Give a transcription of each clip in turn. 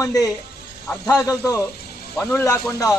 మంది అర్ధాకలతో పనులు లేకుండా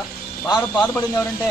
బాధ బాధపడింది ఎవరంటే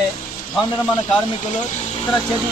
భవన నిర్మాణ కార్మికులు ఇతర చేతి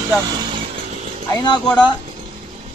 అయినా కూడా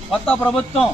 కొత్త ప్రభుత్వం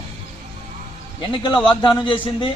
ఎన్నికల్లో వాగ్దానం చేసింది.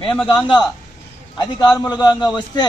మేము గాంగా అధికారములుగా వస్తే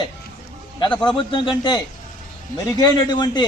గత ప్రభుత్వం కంటే మెరుగైనటువంటి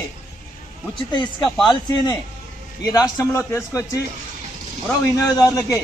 ఉచిత ఇసుక పాలసీని ఈ రాష్ట్రంలో తీసుకొచ్చి గృహ వినియోగదారులకి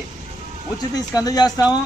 ఉచిత ఇసుక అందజేస్తాము.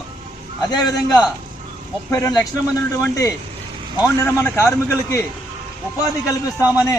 అదేవిధంగా ముప్పై రెండు లక్షల మంది ఉన్నటువంటి భవన నిర్మాణ కార్మికులకి ఉపాధి కల్పిస్తామని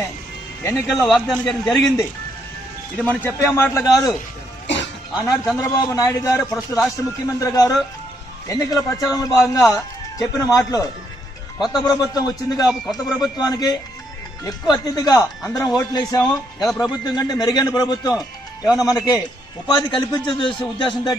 ఎన్నికల్లో వాగ్దానం చేయడం జరిగింది. ఇది మనం చెప్పే మాటలు కాదు. ఆనాడు చంద్రబాబు నాయుడు గారు ప్రస్తుత రాష్ట్ర ముఖ్యమంత్రి గారు ఎన్నికల ప్రచారంలో భాగంగా చెప్పిన మాటలు. కొత్త ప్రభుత్వం వచ్చింది కాబట్టి కొత్త ప్రభుత్వానికి ఎక్కువ అతిథిగా అందరం ఓట్లు వేసాము. ఇలా ప్రభుత్వం కంటే మెరుగైన ప్రభుత్వం ఏమైనా మనకి ఉపాధి కల్పించే ఉద్దేశంతో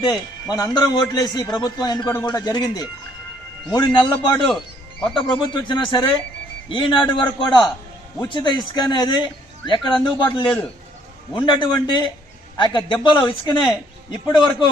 మన అందరం ఓట్లేసి ప్రభుత్వం ఎన్నుకోవడం కూడా జరిగింది. మూడు నెలల పాటు కొత్త ప్రభుత్వం వచ్చినా సరే ఈనాటి వరకు కూడా ఉచిత ఇసుక అనేది ఎక్కడ అందుబాటులో లేదు. ఉన్నటువంటి ఆ యొక్క దెబ్బలో ఇసుకనే ఇప్పటి వరకు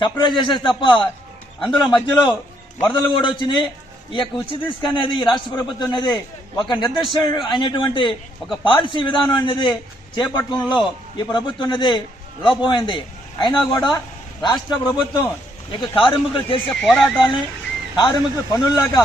సప్లై చేసేది తప్ప అందులో మధ్యలో వరదలు కూడా వచ్చినాయి. ఈ యొక్క ఉచిత ఇసుక అనేది ఈ రాష్ట్ర ప్రభుత్వం అనేది ఒక నిర్దిష్ట అయినటువంటి ఒక పాలసీ విధానం అనేది చేపట్టడంలో ఈ ప్రభుత్వం అనేది లోపమైంది. అయినా కూడా రాష్ట్ర ప్రభుత్వం ఇక కార్మికులు చేసే పోరాటాన్ని కార్మికులు పనుల్లాక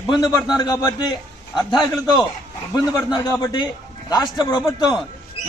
ఇబ్బంది పడుతున్నారు కాబట్టి అర్ధాకులతో ఇబ్బంది పడుతున్నారు కాబట్టి రాష్ట్ర ప్రభుత్వం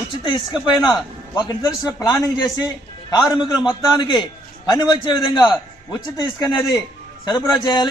ఉచిత ఇసుక పైన ఒక నిర్దిష్ట ప్లానింగ్ చేసి కార్మికులు మొత్తానికి పని వచ్చే విధంగా ఉచిత ఇసుక అనేది సరఫరా చేయాలి.